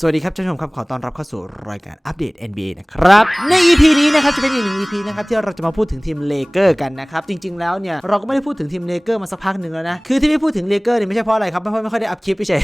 สวัสดีครับท่านผู้ชมครับขอต้อนรับเข้าสู่รายการอัปเดต NBA นะครับ ใน EP นี้นะครับจะเป็นอีกหนึ่ง EP นะครับที่เราจะมาพูดถึงทีมเลเกอร์กันนะครับ จริง ๆ แล้วเนี่ยเราก็ไม่ได้พูดถึงทีมเลเกอร์มาสักพักหนึ่งแล้วนะ คือที่ไม่พูดถึงเลเกอร์เนี่ยไม่ใช่เพราะอะไรครับเพราะไม่ค่อยได้อัพคลิปเฉย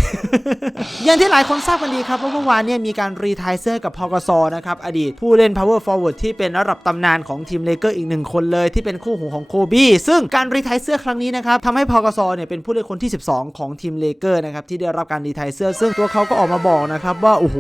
อย่างที่หลายคนทราบกันดีครับว่าเมื่อวานเนี่ยมีการรีไทายเสื้อกับพอกสนะครับอดีตผู้เล่น power forward ที่เป็นระดับตำนานของทีมเลเกอร์อีกหนึ่งคนเลยที่เป็นคู่หูของโคบี้ซึ่งการรีทายเสื้อครั้งนี้นะครับทำให้พกสเนี่ยเป็นผู้เล่นคนที่ 12 ของทีมเลเกอร์นะครับที่ได้รับการรีทายเสื้อซึ่งตัวเขาก็ออกมาบอกนะครับว่าโอ้โห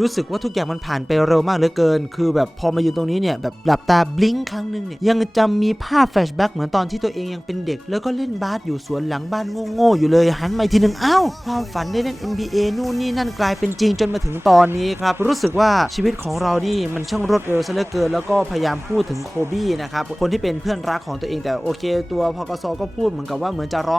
รู้สึกว่าทุกอย่างมันผ่านไปเร็วมากเหลือเกิน คือแบบพอมาอยู่ตรงนี้เนี่ยแบบหลับตาบลิงครั้งหนึ่งเนี่ยยังจำมีภาพแฟลชแบ็กเหมือนตอนที่ตัวเองยังเป็นเด็ก แล้วก็เล่นบาสอยู่สวนหลังบ้านโง่ๆอยู่เลยหันมาทีหนึ่งอ้าวความฝันได้เล่น NBA นู่นนี่นั่นกลายเป็นจริงจนมาถึงตอนนี้ครับรู้สึกว่าชีวิตของเรานี่มันช่างรวดเร็วซะเหลือเกิน แล้วก็พยายามพูดถึงโคบี้นะครับคนที่เป็นเพื่อนรักของตัวเองแต่โอเค ตัวพกสก็พูดเหมือนกับว่าเหมือนจะร้อ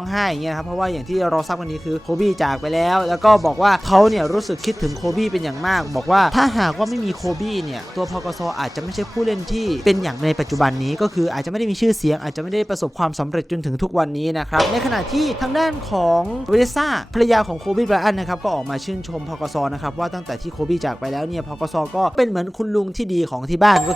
งไห้เงี้ยครับเพราะว่าอย่างที่เราทราบกันนี้คือโคบี้จากไปแล้ว แล้วก็บอกว่าเขาเนี่ยรู้สึกคิดถึงโคบี้เป็นอย่างมาก บอกว่าถ้าหากว่าไม่มีโคบี้เนี่ยตัวพกสอาจจะไม่ใช่ผู้เล่นที่เป็นอย่างในปัจจุบันนี้ก็คืออาจจะไม่ได้มีชื่อเสียง อาจจะไม่ได้ประสบความสำเร็จจนถึงทุกวันนี้นะครับในขณะที่ทางด้านของเวเดซ่าภรรยาของโคบี้ไบรอันนะครับก็ออกมาชื่นชมพกสนะครับว่าตั้งแต่ที่โคบี้จากไปแล้วเนี่ยพกสก็เป็นเหมือนคุณลุงที่ดีของที่บ้านก็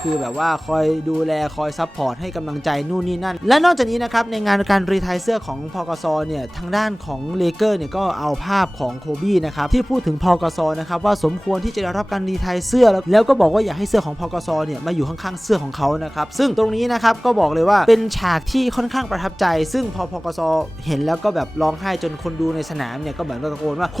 คือแบบว่าคอยดูแลคอยซัพพอร์ตให้กำลังใจนู่นนี่นั่น และนอกจากนี้นะครับในงานการรีไทายเสื้อของพกสเนี่ยทางด้านของเลเกอร์เนี่ยก็เอาภาพของโคบี้นะครับที่พูดถึงพกสนะครับว่าสมควรที่จะได้รับการรีไทยเสื้อ แล้วก็บอกว่าอยากให้เสื้อของพกสเนี่ยมาอยู่ข้างๆเสื้อของเขานะครับซึ่งตรงนี้นะครับก็บอกเลยว่าเป็นฉากที่ค่อนข้างประทับใจ ซึ่งพอพกสเห็นแล้วก็แบบร้องไห้จนคนดูในสนามเนี่ยก็เหมือนตะโกนว่าโค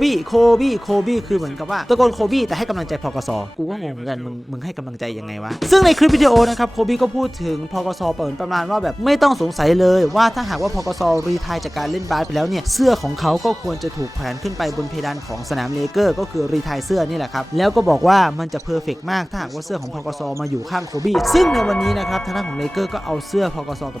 บี้โคบี้โคบี้คือเหมือนกับว่าตะโกนโคบี้แต่ให้กำลังใจพกสกูก็งงเหมือนกันมึงมึงให้กำลังใจยังไงวะซึ่งในคลิปวิดีโอนะครับโคบี้ก็พูดถึงพกสเปิดประมาณว่าแบบไม่ต้องสงสัยเลยว่าถ้าหากว่าพกสรีไทายจากการเล่นบาสไปแล้วเนี่ยเสื้อของเขาก็ควรจะถูกแขวนขึ้นไปบนเพดานของสนามเลเกอร์ก็คือรีไทายเสื้อนี่แหละครับ แล้วก็บอกว่ามันจะเพอร์เฟกมากถ้าหากว่าเสื้อของพกสมาอยู่ข้างโคบี้ซึ่งในวันนี้นะครับทางด้านของเลเกอร์ก็เอาเสื้อพกสกั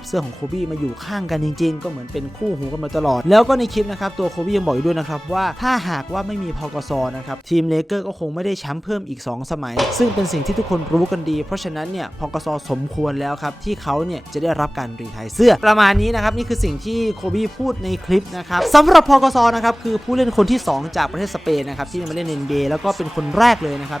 บเสื้อของโคบี้มาอยู่ข้างกันจริง ๆ ก็เหมือนเป็นคู่หูกันมาตลอด แล้วก็ในคลิปนะครับตัวโคบี้ยังบอกอีกด้วยนะครับว่าถ้าหากว่าไม่มีพกสนะครับทีมเลเกอร์ก็คงไม่ได้แชมป์เพิ่มอีก 2 สมัย ซึ่งเป็นสิ่งที่ทุกคนรู้กันดี เพราะฉะนั้นเนี่ยพกสสมควรแล้วครับที่เขาเนี่ยจะได้รับการรีไทายเสื้อ ประมาณนี้นะครับนี่คือสิ่งที่โคบี้พูดในคลิปนะครับสำหรับพกสนะครับคือผู้เล่นคนที่ 2 จากประเทศสเปนนะครับที่มาเล่น NBA แล้วก็เป็นคนแรกเลยนะครับ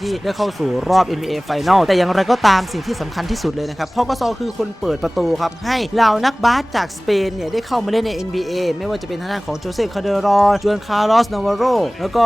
ที่ได้เข้าสู่รอบ NBA Final แต่อย่างไรก็ตามสิ่งที่สำคัญที่สุดเลยนะครับพอกสคือคนเปิดประตูครับ ให้เหล่านักบาสจากสเปนเนี่ยได้เข้ามาเล่นใน NBA ไม่ว่าจะเป็นทางด้านของโจเซ่คาเดรอจวนคาร์ลอสนาวาโรแล้วก็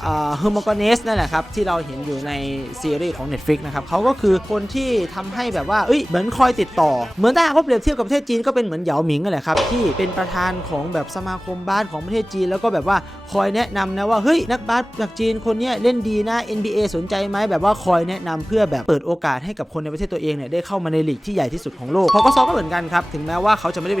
เฮอร์โมกเนสนั่นแหละครับ ที่เราเห็นอยู่ในซีรีส์ของ Netflix นะครับเขาก็คือคนที่ทำให้แบบว่าเอ้ยเหมือนคอยติดต่อ เหมือนถ้าหากว่าเปรียบเทียบกับประเทศจีนก็เป็นเหมือนเหยาหมิงนั่นแหละครับที่เป็นประธานของแบบสมาคมบาสของประเทศจีน แล้วก็แบบว่าคอยแนะนำนะว่าเฮ้ยนักบาสจากจีนคนเนี้ยเล่นดีนะ NBA สนใจไหมแบบว่าคอยแนะนำเพื่อแบบเปิดโอกาสให้กับคนในประเทศตัวเองเนี่ยได้เข้ามาในลีกที่ใหญ่ที่สุดของโลกพอกสก็เหมือนกันครับถึงแม้ว่าเขาจะไม่ได้เ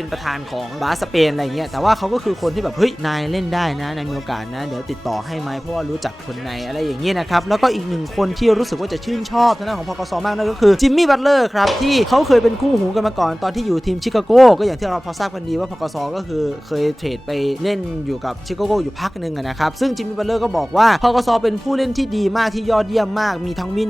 ป็นประธานของบาสสเปนอะไรเงี้ยแต่ว่าเขาก็คือคนที่แบบเฮ้ยนายเล่นได้นะนายมีโอกาสนะเดี๋ยวติดต่อให้ไหมเพราะว่ารู้จักคนในอะไรอย่างเงี้ยนะครับแล้วก็อีกหนึ่งคนที่รู้สึกว่าจะชื่นชอบทางด้านของพกสมากนั่นก็คือจิมมี่บัตเลอร์ครับที่เขาเคยเป็นคู่หูกันมาก่อนตอนที่อยู่ทีมชิคาโกก็อย่างที่เราพอทราบกันดีว่าพกสก็คือเคยเทรดไปเล่นอยู่กับชิคาโกอยู่พักหนึ่งนะครับซึ่งจิมมี่บัตเลอร์ก็บอกว่าพกสเป็นผู้เล่นที่ดีมากที่ยอดเยี่ยมมาก มีทั้งวิ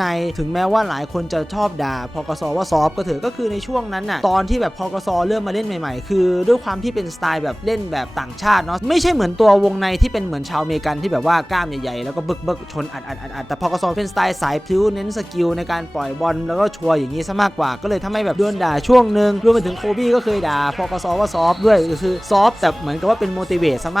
นัย ถึงแม้ว่าหลายคนจะชอบด่าพกสว่าซอฟก็เถอะก็คือในช่วงนั้นน่ะตอนที่แบบพกสเริ่มมาเล่นใหม่ๆ คือ ด้วยความที่เป็นสไตล์แบบเล่นแบบต่างชาติเนาะไม่ใช่เหมือนตัววงในที่เป็นเหมือนชาวอเมริกันที่แบบว่ากล้ามใหญ่ๆแล้วก็บึกบึกชนอัดอัดอัดอัดแต่พกสเป็นสไตล์สายพลิ้วเน้นสกิลในการปล่อยบอลแล้วก็ชัวร์อย่างนี้ซะมากกว่าก็เลยทำให้แบบโดนด่าช่วงหนึ่งรวมไปถึงโคบี้ก็เคยด่าพกสว่าซอฟด้วยก็คือซอฟแต่เหมือนกับว่าเป็นโมติเวตซะม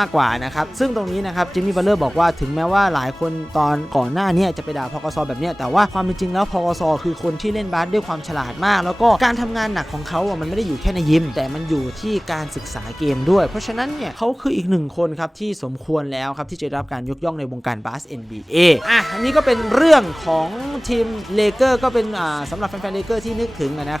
ากกว่านะครับซึ่งตรงนี้นะครับจิมมี่บัลเลอร์บอกว่าถึงแม้ว่าหลายคนตอนก่อนหน้าเนี้จะไปด่าพกสแบบนี้แต่ว่าความเป็นจริงแล้วพกสคือคนที่เล่นบาสด้วยความฉลาดมาก แล้วก็การทำงานหนักของเขาอะมันไม่ได้อยู่แค่ในยิม แต่มันอยู่ที่การศึกษาเกมด้วย เพราะฉะนั้นเนี่ยเขาคืออีกหนึ่งคนครับที่สมควรแล้วครับที่จะได้รับการยกย่องในวงการบาส NBA อะอันนี้ก็เป็นเรื่องของทีมเลเกอร์ก็เป็นอ่าสำหรับแฟนๆเลเกอร์ที่นึกถึงนะ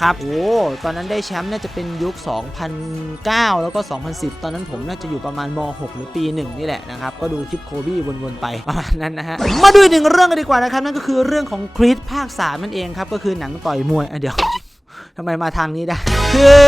ครับโอ้ตอนนั้นได้แชมป์น่าจะเป็นยุค 2009 แล้วก็ 2010 ตอนนั้นผมน่าจะอยู่ประมาณม .6 หรือปีหนึ่งนี่แหละนะครับก็ดูคลิปโคบี้วนๆไปประมาณนั้นนะฮะ มาดูอีกหนึ่งเรื่องกันดีกว่านะครับ นั่นก็คือเรื่องของคริสภาค 3 นั่นเองครับ ก็คือหนังต่อยมวยอะเดี๋ยว ทำไมมาทางนี้ได้ คือ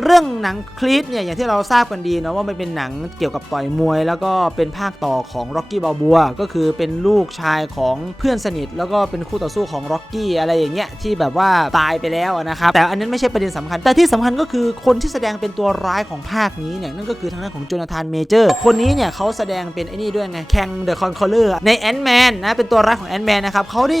เรื่องหนังคลีสเนี่ยอย่างที่เราทราบกันดีเนาะว่ามันเป็นหนังเกี่ยวกับต่อยมวย แล้วก็เป็นภาคต่อของร็อกกี้บาบัวก็คือเป็นลูกชายของเพื่อนสนิท แล้วก็เป็นคู่ต่อสู้ของร็อกกี้อะไรอย่างเงี้ยที่แบบว่าตายไปแล้วนะครับแต่อันนั้นไม่ใช่ประเด็นสำคัญ แต่ที่สำคัญก็คือคนที่แสดงเป็นตัวร้ายของภาคนี้เนี่ยนั่นก็คือทางด้านของโจนาธานเมเจอร์คนนี้เนี่ยเขาแสดงเป็นไอ้นี่ด้วยไงแคงเดอะคอนคอลเลอร์ในแอนด์แมนนะเป็นตัวร้ายของแอนด์แมนนะครับเขาได้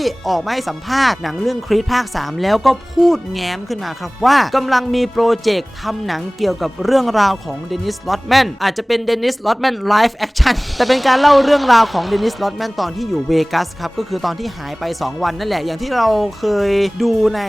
ออกมาให้สัมภาษณ์หนังเรื่องครีดภาค 3 แล้วก็พูดแง้มขึ้นมาครับว่ากำลังมีโปรเจกต์ทำหนังเกี่ยวกับเรื่องราวของเดนิสลอตแมนอาจจะเป็นเดนิสลอตแมนไลฟ์แอคชั่นแต่เป็นการเล่าเรื่องราวของเดนิสลอตแมนตอนที่อยู่เวกัสครับก็คือตอนที่หายไป 2 วันนั่นแหละอย่างที่เราเคยดูใน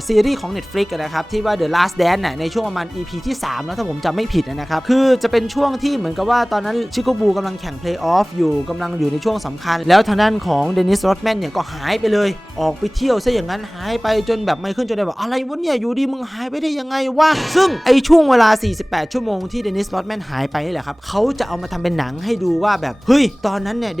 ซีรีส์ของ Netflix นะครับที่ว่า The Last Dance น่ะในช่วงประมาณ EP ที่3แล้วถ้าผมจำไม่ผิดนะครับคือจะเป็นช่วงที่เหมือนกับว่าตอนนั้นชิโกบูกำลังแข่งเพลย์ออฟอยู่กำลังอยู่ในช่วงสำคัญ แล้วทางด้านของเดนิส r อ d แมนเนี่ยก็หายไปเลย ออกไปเที่ยวซะอย่างนั้นหายไปจนแบบไมเคิลจนได้บอกอะไรวะเนี่ย อยู่ดีมึงหายไปได้ยังไงวะ ซึ่งไอช่วงเวลา 48 ชั่วโมงที่เดนิสลอตแมนหายไปนี่แหละครับเขาจะเอามาทำเป็นหนังให้ดูว่าแบบ เฮ้ย ตอนนั้นเนี่ยเด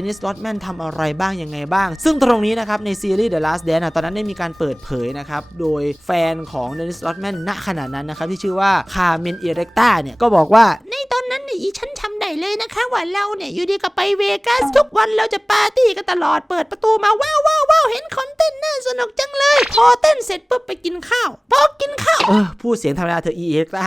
นิสลอตแมนทำอะไรบ้างยังไงบ้าง ซึ่งตรงนี้นะครับในซีรีส์ The Last Dance ตอนนั้นได้มีการเปิดเผยนะครับ โดยแฟนของเดนิสลอตแมนณขณะนั้นนะครับที่ชื่อว่าคาเมนเอเรกตาเนี่ยก็บอกว่าในตอน นั้นเนี่ยอีฉันทำได้เลยนะคะว่าเราเนี่ยอยู่ดีก็ไปเวกัสทุกวันเราจะปาร์ตี้กันตลอดเปิดประตูมาว้าวว้าวว้าวเห็นคนเต้นน่าสนุกจังเลย พอเต้นเสร็จปุ๊บไปกินข้าวพอกินข้าวเออพูดเสียงธรรมดาเธออีเอเรกตา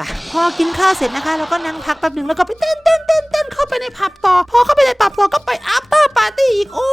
พอกินข้าวเสร็จนะคะเราก็นั่งพักแป๊บหนึ่งแล้วก็ไปเต้นเต้นเต้นเต้นเข้าไปในผับต่อ พอเข้าไปในผับต่อก็ไป after party อีกโอ้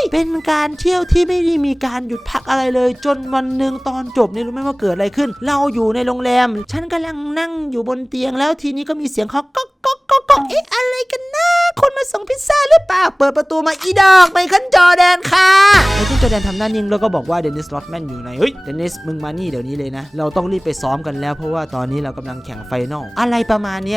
ยเป็นการเที่ยวที่ไม่ได้มีการหยุดพักอะไรเลย จนวันหนึ่งตอนจบนี่รู้ไหมว่าเกิดอะไรขึ้น เราอยู่ในโรงแรม ฉันกำลังนั่งอยู่บนเตียงแล้วทีนี้ก็มีเสียงเคาะก๊อกก๊อกก๊อกก๊อกเอ๊ะอะไรกันนะคนมาส่งพิซซ่าหรือเปล่า เปิดประตูมาอีดอกไมเคิลจอแดนค่ะไอ้ที่จอแดนทำหน้านิ่งแล้วก็บอกว่าเดนิส r อ d แมนอยู่ไหนเฮ้ยเดนิสมึงมานี่เดี๋ยวนี้เลยนะ เราต้องรีบไปซ้อมกันแล้ว เพราะว่าตอนนี้เรากำลังแข่งไฟนอลอะไรประมาณนี้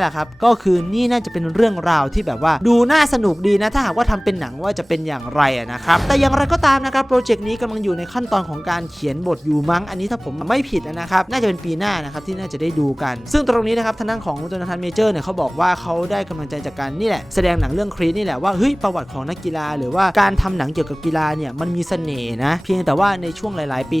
แหละครับ ก็คือนี่น่าจะเป็นเรื่องราวที่แบบว่า ดูน่าสนุกดีนะ ถ้าหากว่าทำเป็นหนังว่าจะเป็นอย่างไรอะนะครับแต่อย่างไรก็ตามนะครับโปรเจกต์นี้กำลังอยู่ในขั้นตอนของการเขียนบทอยู่มั้งอันนี้ถ้าผมไม่ผิดนะครับน่าจะเป็นปีหน้านะครับที่น่าจะได้ดูกัน ซึ่งตรงนี้นะครับทางด้านของโจนาธานเมเจอร์เนี่ยเขาบอกว่าเขาได้กำลังใจจากการนี่แหละแสดงหนังเรื่องครีนี่แหละว่าเฮ้ยประวัติของนักกีฬา หรือว่าการทำหนังเกี่ยวกับกีฬาเนี่ยมันมีเสน่ห์นะ เพียงแต่ว่าในช่วงหลาย ๆ ปี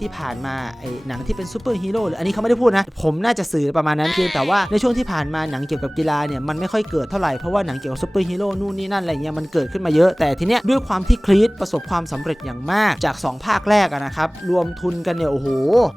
ที่ผ่านมาไอ้หนังที่เป็นซูเปอร์ฮีโร่หรืออันนี้เขาไม่ได้พูดนะผมน่าจะสื่อประมาณนั้นเพียงแต่ว่าในช่วงที่ผ่านมาหนังเกี่ยวกับกีฬาเนี่ยมันไม่ค่อยเกิดเท่าไหร่เพราะว่าหนังเกี่ยวกับซูเปอร์ฮีโร่นู่นนี่นั่นอะไรเงี้ยมันเกิดขึ้นมาเยอะแต่ทีเนี้ยด้วยความที่คลีดประสบความสำเร็จอย่างมากจาก 2 ภาคแรกอะนะครับรวมทุนกันเนี่ยโอ้โห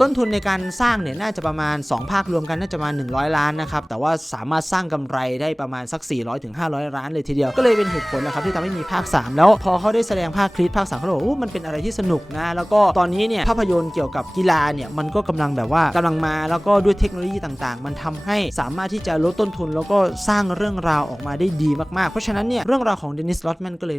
ต้นทุนในการสร้างเนี่ยน่าจะประมาณ 2 ภาครวมกันน่าจะประมาณ100 ล้านนะครับแต่ว่าสามารถสร้างกำไรได้ประมาณสัก 400ถึง500ล้านเลยทีเดียวก็เลยเป็นเหตุผลนะครับที่ทำให้มีภาค 3 แล้วพอเขาได้แสดงภาคคลีดภาค3เขาบอกว่ามันเป็นอะไรที่สนุกนะแล้วก็ตอนนี้เนี่ยภาพยนตร์เกี่ยวกับกีฬาเนี่ยมันก็กำลังแบบว่ากำลังมาแล้วก็ด้วยเทคโนโลยีต่างๆ มันทำให้สามารถที่จะลดต้นทุน แล้วก็สร้างเรื่องราวออกมาได้ดีมากๆ เพราะฉะนั้นเนี่ยเรื่องราวของเดนิสลอตแมนก็เลย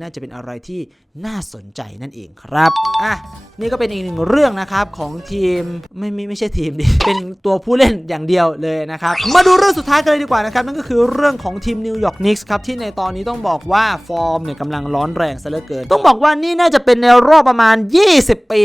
น่าจะเป็นอะไรที่น่าสนใจนั่นเองครับอะนี่ก็เป็นอีกหนึ่งเรื่องนะครับของทีมไม่ไม่ไม่ใช่ทีมดิเป็นตัวผู้เล่นอย่างเดียวเลยนะครับมาดูเรื่องสุดท้ายกันเลยดีกว่านะครับนั่นก็คือเรื่องของทีมนิวยอร์กนิกส์ครับที่ในตอนนี้ต้องบอกว่าฟอร์มเนี่ยกำลังร้อนแรงซะเหลือเกิน ต้องบอกว่านี่น่าจะเป็นในรอบประมาณ 20 ปี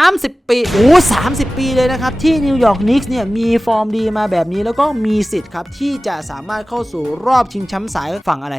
30 ปีโอ้30 ปีเลยนะครับ ที่นิวยอร์กนิกส์เนี่ยมีฟอร์มดีมาแบบนี้แล้วก็มีสิทธิ์ครับที่จะสามารถเข้าสู่รอบชิงแชมป์สายฝั่งอะไร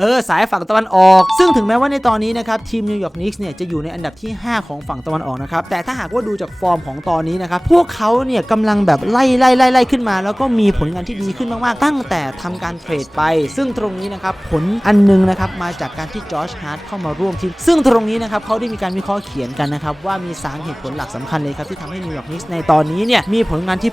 เออ สายฝั่งตะวันออก ซึ่งถึงแม้ว่าในตอนนี้นะครับทีมนิวยอร์กนิกส์เนี่ยจะอยู่ในอันดับที่ 5 ของฝั่งตะวันออกนะครับแต่ถ้าหากว่าดูจากฟอร์มของตอนนี้นะครับพวกเขาเนี่ยกำลังแบบไล่ไล่ไล่ไล่ขึ้นมา แล้วก็มีผลงานที่ดีขึ้นมากๆตั้งแต่ทำการเทรดไป ซึ่งตรงนี้นะครับผลอันหนึงนะครับมาจากการที่จอร์จฮาร์ดเข้ามาร่วมทีม ซึ่งตรงนี้นะครับเขาได้มีการวิเคราะห์เขียนกันนะครับว่ามีสามเหตุผลหลักสำคัญเลยครับที่ทำให้นิวยอร์กนิกส์ในตอนนี้เนี่ยมีผลงานที่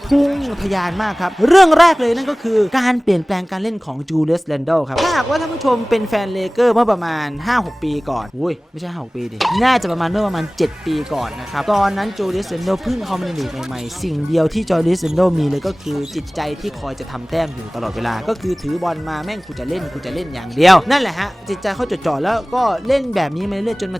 พุ่งทะยานมากครับ เรื่องแรกเลยนั่นก็คือการเปลี่ยนแปลงการเล่นของจูเลียสแลนดลครับถ้าหากว่าท่านผู้ชมเป็นแฟนเลเกอร์เมื่อประมาณ 5-6 ปีก่อนอุ้ยไม่ใช่5-6ปีดิน่าจะประมาณเมื่อประมาณ 7 ปีก่อนนะครับตอนนั้นจูเลียสแลนดลเพิ่งเข้ามาในลีกใหม่ๆสิ่งเดียวที่จูเลียสแลนดลมีเลยก็คือจิตใจที่คอยจะทำแต้มอยู่ตลอดเวลาก็คือถือบอลมาแม่งกูจะเล่นกูจะเล่นอย่างเดียว นั่นแหละฮะจิตใจเขาจดจ่อแล้วก็เล่นแบบนี้มาเรื่อยๆจนมา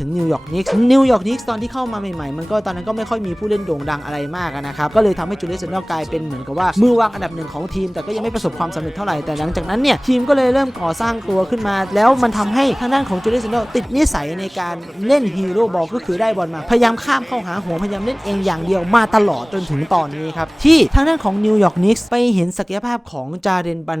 ถึงนิวยอร์กนิกส์นิวยอร์กนิกส์ตอนที่เข้ามาใหม่ๆ มันก็ตอนนั้นก็ไม่ค่อยมีผู้เล่นโด่งดังอะไรมากนะครับก็เลยทำให้จูเลียสแลนดลกลายเป็นเหมือนกับว่ามือวางอันดับหนึ่งของทีม แต่ก็ยังไม่ประสบความสำเร็จเท่าไหร่แต่หลังจากนั้นเนี่ยทีมก็เลยเริ่มก่อสร้างตัวขึ้นมา แล้วมันทำให้ทางด้านของจูเลียสแลนดลติดนิสัยในการการเล่นฮีโร่บอลก็คือได้บอลมาพยายามข้ามเข้าหาหัวพยายามเล่นเองอย่างเดียวมาตลอดจนถึงตอนนี้ครับที่ทางด้านของนิวยอร์กนิกส์ไปเห็นศักยภาพของจาเรนบัน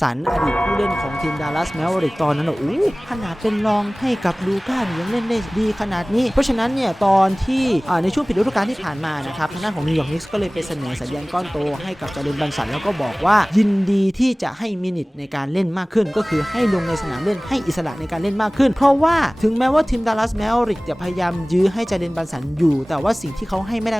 สันอดีตผู้เล่นของทีมดัลลัสแมวริกตอนนั้นอู้ขนาดเป็นรองให้กับลูก้ายังเล่นได้ดีขนาดนี้ เพราะฉะนั้นเนี่ยตอนที่ในช่วงปิดฤดูกาลที่ผ่านมานะครับทางด้านของนิวยอร์กนิกส์ก็เลยไปเสนอสัญญาณก้อนโตให้กับจาเรนบันสันแล้วก็บอกว่ายินดีที่จะให้มินิทในการเล่นมากขึ้น ก็คือให้ลงในสนามเล่นให้อิสระในการเล่นมากขึ้น เพราะว่าถึงแม้ว่าทีมดัลลัสแมวริกจะพยายามยื้อให้จาเรนบันสันอยู่ แต่ว่าสิ่งที่เขาให้ไม่ได้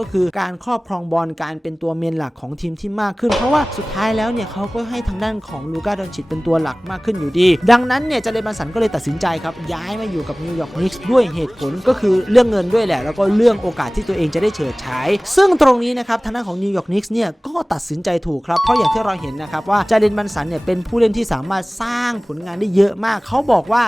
ก็คือ การครอบครองบอลการเป็นตัวเมนหลักของทีมที่มากขึ้น เพราะว่าสุดท้ายแล้วเนี่ยเขาก็ให้ทางด้านของลูก้าดอนชิตเป็นตัวหลักมากขึ้นอยู่ดี ดังนั้นเนี่ยจาเรนบันสันก็เลยตัดสินใจครับย้ายมาอยู่กับนิวยอร์กนิกส์ด้วยเหตุผลก็คือเรื่องเงินด้วยแหละ แล้วก็เรื่องโอกาสที่ตัวเองจะได้เฉิดฉาย ซึ่งตรงนี้นะครับทางด้านของนิวยอร์กนิกส์เนี่ยก็ตัดสินใจถูกครับ เพราะอย่างที่เราเห็นนะครับว่าจาเรนบันสันเนี่ยเป็นผู้เล่นที่สามารถสร้างผลงานได้เยอะมาก เขาบอกว่า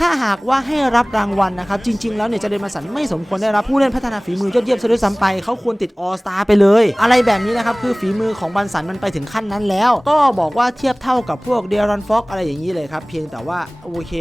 ถ้าหากว่าให้รับรางวัลนะครับจริง ๆ แล้วเนี่ยจาเรนบันสันไม่สมควรได้รับผู้เล่นพัฒนาฝีมือยอดเยี่ยมซะด้วยซ้ำไปเขาควรติดออสตาไปเลย อะไรแบบนี้นะครับคือฝีมือของบันสันมันไปถึงขั้นนั้นแล้ว ก็บอกว่าเทียบเท่ากับพวกเดรอนฟอกอะไรอย่างนี้เลยครับ เพียงแต่ว่าโอเค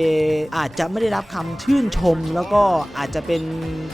อาจจะไม่ได้รับคำชื่นชม แล้วก็อาจจะเป็น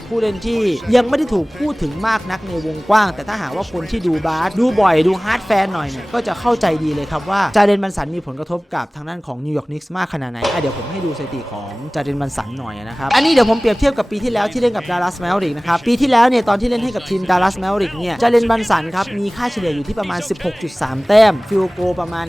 ผู้เล่นที่ยังไม่ได้ถูกพูดถึงมากนักในวงกว้าง แต่ถ้าหากว่าคนที่ดูบาสดูบ่อยดูฮาร์ดแฟนหน่อยเนี่ยก็จะเข้าใจดีเลยครับว่าจาเรนบันสันมีผลกระทบกับทางด้านของนิวยอร์กนิกส์มากขนาดไหนอะเดี๋ยวผมให้ดูสถิติของจาเรนบันสันหน่อยนะครับอันนี้เดี๋ยวผมเปรียบเทียบกับปีที่แล้วที่เล่นกับดัลลัสแมวริกนะครับปีที่แล้วเนี่ยตอนที่เล่นให้กับทีมดัลลัสแมวริกเนี่ยจาเรนบันสันครับมีค่าเฉลี่ยอยู่ที่ประมาณ 16.3 แต้มฟิลโกประมาณ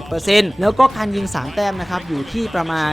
50%แล้วก็การยิง 3 แต้มนะครับอยู่ที่ประมาณ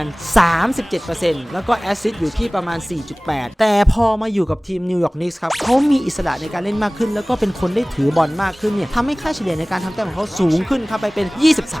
37%แล้วก็แอสซิสต์อยู่ที่ประมาณ 4.8 แต่พอมาอยู่กับทีมนิวยอร์กนิกส์ครับเขามีอิสระในการเล่นมากขึ้น แล้วก็เป็นคนได้ถือบอลมากขึ้นเนี่ยทำให้ค่าเฉลี่ยในการทำแต้มของเขาสูงขึ้นครับไปเป็น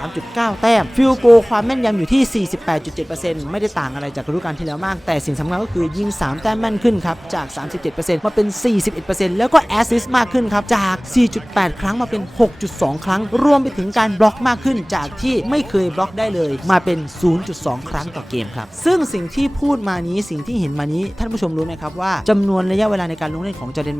23.9 แต้ม ฟิลโกความแม่นยำอยู่ที่ 48.7%ไม่ได้ต่างอะไรจากฤดูกาลที่แล้วมาก แต่สิ่งสำคัญก็คือยิง 3 แต้มแม่นขึ้นครับจาก 37%มาเป็น 41%แล้วก็แอสซิสต์มากขึ้นครับจาก 4.8 ครั้งมาเป็น 6.2 ครั้ง รวมไปถึงการบล็อกมากขึ้นจากที่ไม่เคยบล็อกได้เลย มาเป็น 0.2 ครั้งต่อเกมครับ ซึ่งสิ่งที่พูดมานี้สิ่งที่เห็นมานี้ท่านผู้ชมรู้ไหมครับว่าจำนวนระยะเวลาในการลงเล่นของจาเดน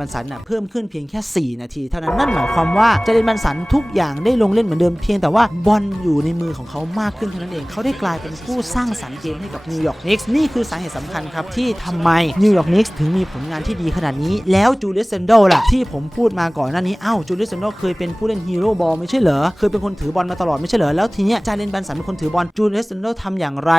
บันสันน่ะเพิ่มขึ้นเพียงแค่ 4 นาที เท่านั้นนั่นหมายความว่าจาเดนบันสันทุกอย่างได้ลงเล่นเหมือนเดิมเพียงแต่ว่าบอลอยู่ในมือของเขามากขึ้นเท่านั้นเองเขาได้กลายเป็นผู้สร้างสรรค์เกมให้กับนิวยอร์กนิกส์นี่คือสาเหตุสำคัญครับที่ทำไมนิวยอร์กนิกส์ถึงมีผลงานที่ดีขนาดนี้ แล้วจูเลียสเซนโดล่ะที่ผมพูดมาก่อนหน้านี้เอ้าจูเลียสเซนโดเคยเป็นผู้เล่นฮีโร่บอลไม่ใช่เหรอเคยเป็นคนถือบอลมาตลอดไม่ใช่เหรอแล้วทีเนี้ยจาเรนบันสันเป็นคนถือบอลจูเลียสเซนโดทำอย่างไร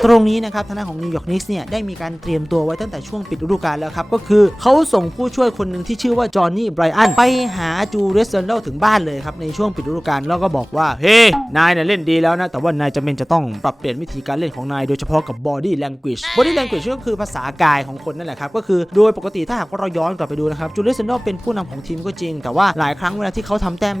ตรงนี้นะครับทางด้านของนิวยอร์กนิกส์เนี่ยได้มีการเตรียมตัวไว้ตั้งแต่ช่วงปิดฤดูกาลแล้วครับ ก็คือเขาส่งผู้ช่วยคนหนึ่งที่ชื่อว่าจอห์นนี่ไบรอันไปหาจูเลียสเซนโดถึงบ้านเลยครับในช่วงปิดฤดูกาลแล้วก็บอกว่าเฮ้นายเนี่ยเล่นดีแล้วนะแต่ว่านายจำเป็นจะต้องปรับเปลี่ยนวิธีการเล่นของนายโดยเฉพาะกับ body language body language ก็คือภาษากายของคนนั่นแหละครับก็คือโดยปกติถ้าหากว่าเราย้อนกลับไปดูนะครับจูเลียสเซนโดเป็นผู้นำของทีมก็จริง แต่ว่าหลายครั้งเวลาที่เขาทำแต้มไ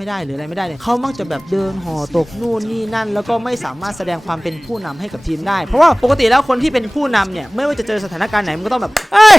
ม่ได้หรืออะไรไม่ได้เนี่ยเขามักจะแบบเดินห่อตกนู่นนี่นั่น แล้วก็ไม่สามารถแสดงความเป็นผู้นำให้กับทีมได้ เพราะว่าปกติแล้วคนที่เป็นผู้นำเนี่ยไม่ว่าจะเจอสถานการณ์ไหนมันก็ต้องแบบเอ้ย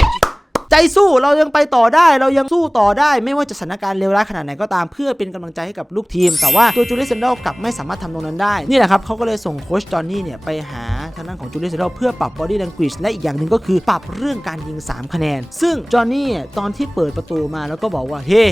ใจสู้เรายังไปต่อได้เรายังสู้ต่อได้ ไม่ว่าจะสถานการณ์เลวร้ายขนาดไหนก็ตามเพื่อเป็นกำลังใจให้กับลูกทีม แต่ว่าตัวจูเลียสเซนโดกลับไม่สามารถทำตรงนั้นได้ นี่แหละครับเขาก็เลยส่งโค้ชจอห์นนี่เนี่ยไปหาทางด้านของจูเลียสเซนโดเพื่อปรับบอดี้ a n ง a g e และอีกอย่างหนึ่งก็คือปรับเรื่องการยิง 3 คะแนน ซึ่งจอห์นนี่ตอนที่เปิดประตูมาแล้วก็บอกว่าเฮ้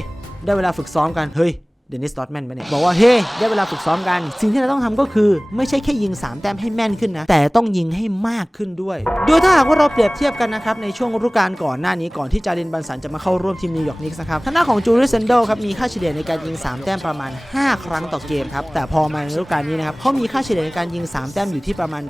ได้เวลาฝึกซ้อมกันเฮ้ย เดนิสตอตแมนไปเนี่ยบอกว่า เฮ้ยได้เวลาฝึกซ้อมกัน สิ่งที่เราต้องทำก็คือ ไม่ใช่แค่ยิง 3 แต้มให้แม่นขึ้นนะ แต่ต้องยิงให้มากขึ้นด้วย โดยถ้าหากว่าเราเปรียบเทียบกันนะครับ ในช่วงฤดูกาลก่อนหน้านี้ก่อนที่จารินบันสันจะมาเข้าร่วมทีมนิวยอร์กนิกส์นะครับทางด้านของจูเลียสเซนโดครับมีค่าเฉลี่ยในการยิง 3 แต้มประมาณ 5 ครั้งต่อเกมครับแต่พอมาในฤดูกาลนี้นะครับเขามีค่าเฉลี่ยในการยิง 3 แต้มอยู่ที่ประมาณ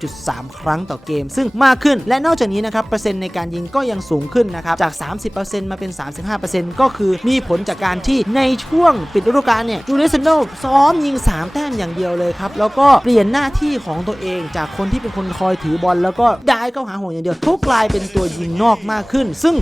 8.3 ครั้งต่อเกม ซึ่งมากขึ้นและนอกจากนี้นะครับเปอร์เซ็นต์ในการยิงก็ยังสูงขึ้นนะครับจาก 30%มาเป็น 35%ก็คือมีผลจากการที่ในช่วงปิดฤดูกาลเนี่ยจูเลียสเซนโดซ้อมยิง 3 แต้มอย่างเดียวเลยครับ แล้วก็เปลี่ยนหน้าที่ของตัวเองจากคนที่เป็นคนคอยถือบอลแล้วก็ได้เข้าหาห่วงอย่างเดียวเขากลายเป็นตัวยิงนอกมากขึ้น ซึ่ง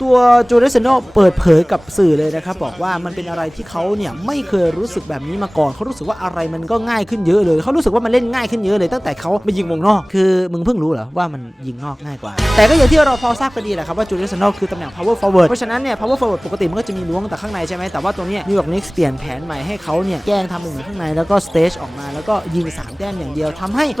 ตัวจูเลสเซโดเปิดเผยกับสื่อเลยนะครับ บอกว่ามันเป็นอะไรที่เขาเนี่ยไม่เคยรู้สึกแบบนี้มาก่อนเขารู้สึกว่าอะไรมันก็ง่ายขึ้นเยอะเลยเขารู้สึกว่ามันเล่นง่ายขึ้นเยอะเลยตั้งแต่เขามายิงวงนอกคือมึงเพิ่งรู้เหรอว่ามันยิงนอกง่ายกว่า แต่ก็อย่างที่เราพอทราบกันดีแหละครับว่าจูเลสเซโดคือตำแหน่ง power forward เพราะฉะนั้นเนี่ย power forward ปกติมันก็จะมีล้วงแต่ข้างในใช่ไหมแต่ว่าตัวนี้ยนิวยอร์กนิกส์เปลี่ยนแผนใหม่ให้เขาเนี่ยแกล้งทำเป็นเหมือนข้างในแล้วก็สเตจออกมาแล้วก็ยิง3แต้มอย่างเดียวทำให้ป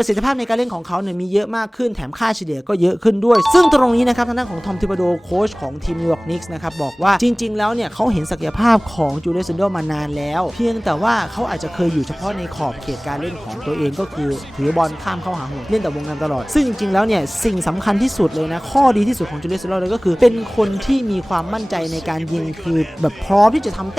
ระสิทธิภาพในการเล่นของเขาเนี่ยมีเยอะมากขึ้นแถมค่าเฉลี่ยก็เยอะขึ้นด้วย ซึ่งตรงนี้นะครับทางด้านของทอมทิบโดโค้ชของทีมนิวยอร์กนิกส์นะครับบอกว่าจริง ๆ แล้วเนี่ยเขาเห็นศักยภาพของจูเลียสเซนโดมานานแล้ว เพียงแต่ว่าเขาอาจจะเคยอยู่เฉพาะในขอบเขตการเล่นของตัวเองก็คือถือบอลข้ามเข้าหาห่วเล่นแต่วงในตลอด ซึ่งจริง ๆ แล้วเนี่ยสิ่งสำคัญที่สุดเลยนะข้อดีที่สุดของจูเลียสเซนโดเลยก็คือ เป็นคนที่มีความมั่นใจในการยิงคือแบบพร้อมที่จะทำแ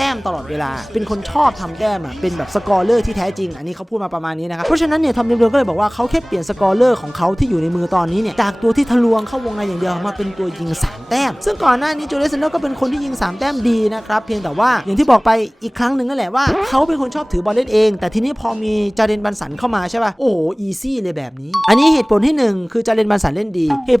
ต้มตลอดเวลา เป็นคนชอบทำแต้มอะเป็นแบบสกอร์เลอร์ที่แท้จริง อันนี้เขาพูดมาประมาณนี้นะครับเพราะฉะนั้นเนี่ยทอมเดนเบลก็เลยบอกว่าเขาแค่เปลี่ยนสกอร์เลอร์ของเขาที่อยู่ในมือตอนนี้เนี่ยจากตัวที่ทะลวงเข้าวงในอย่างเดียวมาเป็นตัวยิงสามแต้มซึ่งก่อนหน้านี้จูเลียสเซนโดก็เป็นคนที่ยิงสามแต้มดีนะครับเพียงแต่ว่าอย่างที่บอกไปอีกครั้งหนึ่งนั่นแหละว่าเขาเป็นคนชอบถือบอลเล่นเอง แต่ทีนี้พอมีจาเรนบันสันเข้ามาใช่ป่ะโอ้โหอีซี่เลยแบบนี้ อันนี้เหตุผลที่หนึ่งคือจาเรนบันสันเล่นดี เหตุ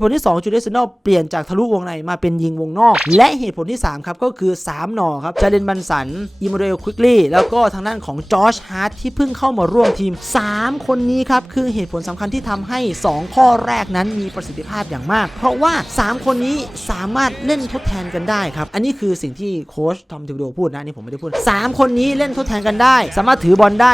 ผลที่สองจูเลียสเซนโดเปลี่ยนจากทะลุวงในมาเป็นยิงวงนอก และเหตุผลที่สามครับก็คือสามหนอครับจาเรนบันสันอิมเรลควิกลี่แล้วก็ทางด้านของจอร์จฮาร์ดที่เพิ่งเข้ามาร่วมทีม 3 คนนี้ครับคือเหตุผลสำคัญที่ทำให้ 2 ข้อแรกนั้นมีประสิทธิภาพอย่างมาก เพราะว่า 3 คนนี้สามารถเล่นทดแทนกันได้ครับ อันนี้คือสิ่งที่โค้ชทอมทิวโดพูดนะนี่ผมไม่ได้พูด 3 คนนี้เล่นทดแทนกันได้ สามารถถือบอลได้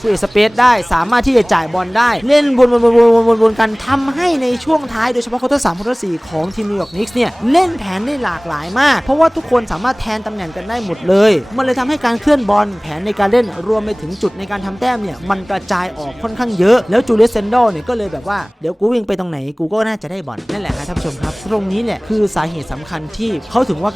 คุยสเปซได้ สามารถที่จะจ่ายบอลได้ เล่นวนวนวนวนวนวนกันทำให้ในช่วงท้ายโดยเฉพาะควอเตอร์สามควอเตอร์สี่ของทีมนิวยอร์กนิกส์เนี่ยเล่นแผนได้หลากหลายมาก เพราะว่าทุกคนสามารถแทนตำแหน่งกันได้หมดเลย มันเลยทำให้การเคลื่อนบอลแผนในการเล่นรวมไปถึงจุดในการทำแต้มเนี่ยมันกระจายออกค่อนข้างเยอะแล้วจูเลียสเซนโดเนี่ยก็เลยแบบว่าเดี๋ยวกูวิ่งไปตรงไหนกูก็น่าจะได้บอลนั่นแหละครับท่านผู้ชมครับ ตรงนี้แหละคือสาเหตุสำคัญที่เขาถึงว่า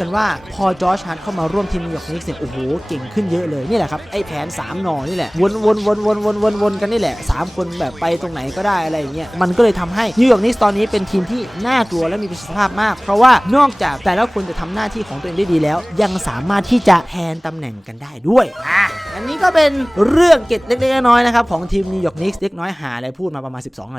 กันว่าพอจอร์จฮาร์ดเข้ามาร่วมทีมนิวยอร์กนิกส์เนี่ยโอ้โหเก่งขึ้นเยอะเลยนี่แหละครับไอ้แผนสามหนอนี่แหละวนวนวนวนวนวนวนกันนี่แหละสามคนแบบไปตรงไหนก็ได้อะไรอย่างเงี้ยมันก็เลยทำให้นิวยอร์กนิกส์ตอนนี้เป็นทีมที่น่ากลัวและมีประสิทธิภาพมาก เพราะว่านอกจากแต่ละคนจะทำหน้าที่ของตัวเองได้ดีแล้ว ยังสามารถที่จะแทนตำแหน่งกันได้ด้วยอะอันนี้ก็เป็นเรื่องเกร็ดเล็กๆน้อยๆนะครับของทีมนิวยอร์กนิกส์เล็กน้อยหาอะไรพูดมาประมาณ 12 น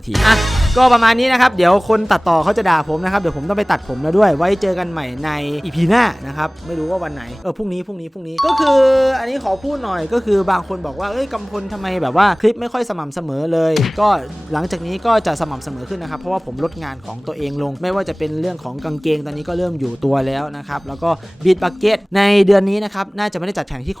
าทีอะก็ประมาณนี้นะครับเดี๋ยวคนตัดต่อเขาจะด่าผมนะครับเดี๋ยวผมต้องไปตัดผมแล้วด้วย ไว้เจอกันใหม่ในอีพีหน้านะครับไม่รู้ว่าวันไหนเออพรุ่งนี้พรุ่งนี้พรุ่งนี้ก็คืออันนี้ขอพูดหน่อยก็คือบางคนบอกว่าเอ้ยกำพลทำไมแบบว่าคลิปไม่ค่อยสม่ำเสมอเลย ก็หลังจากนี้ก็จะสม่ำเสมอขึ้นนะครับเพราะว่าผมลดงานของตัวเองลง ไม่ว่าจะเป็นเรื่องของกางเกงตอนนี้ก็เริ่มอยู่ตัวแล้วนะครับแล้วก็บีทบักเก็ตในเดือนนี้นะครับน่าจะไม่ได้จัดแข่งที่ข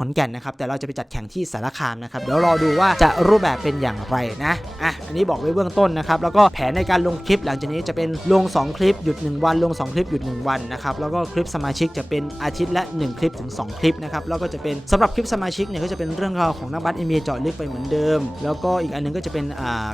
อนแก่นนะครับแต่เราจะไปจัดแข่งที่สารคามนะครับเดี๋ยวรอดูว่าจะรูปแบบเป็นอย่างไรนะอะอันนี้บอกไว้เบื้องต้นนะครับแล้วก็แผนในการลงคลิปหลังจากนี้จะเป็นลง 2 คลิปหยุด 1 วันลง 2 คลิปหยุด 1 วันนะครับแล้วก็คลิปสมาชิกจะเป็นอาทิตย์ละ 1 คลิปถึง 2 คลิปนะครับแล้วก็จะเป็นสำหรับคลิปสมาชิกเนี่ยก็จะเป็นเรื่องราวของนักบัส NBA เจาะลึกไปเหมือนเดิม แล้วก็อีกอันหนึงก็จะเป็น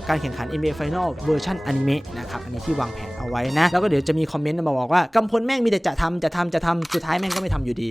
การแข่งขัน NBA Final เวอร์ชันอนิเมะนะครับอันนี้ที่วางแผนเอาไว้นะแล้วก็เดี๋ยวจะมีคอมเมนต์มาบอกว่ากำพลแม่งมีแต่จะทำจะทำจะทำสุดท้ายแม่งก็ไม่ทำอยู่ดี